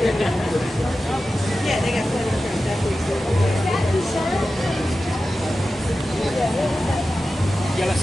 yeah, they got flood insurance. That's what you said. Yeah, let's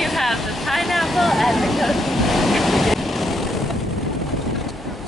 you have the pineapple and the.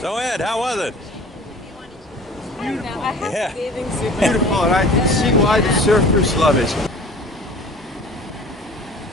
So Ed, how was it? Beautiful. Yeah. Beautiful, and I can see why the surfers love it.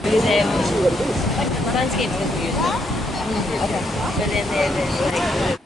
Okay. But then there's like